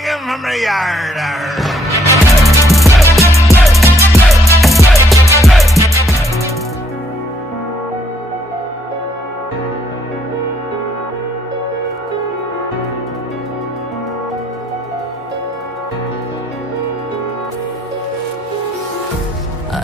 him from the yard.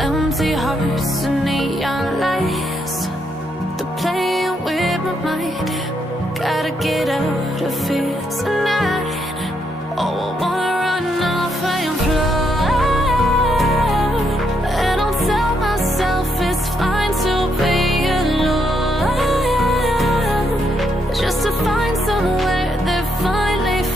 Empty hearts and neon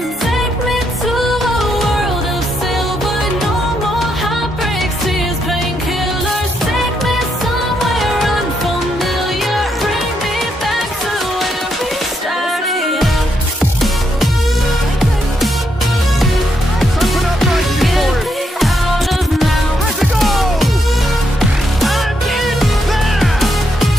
hiding.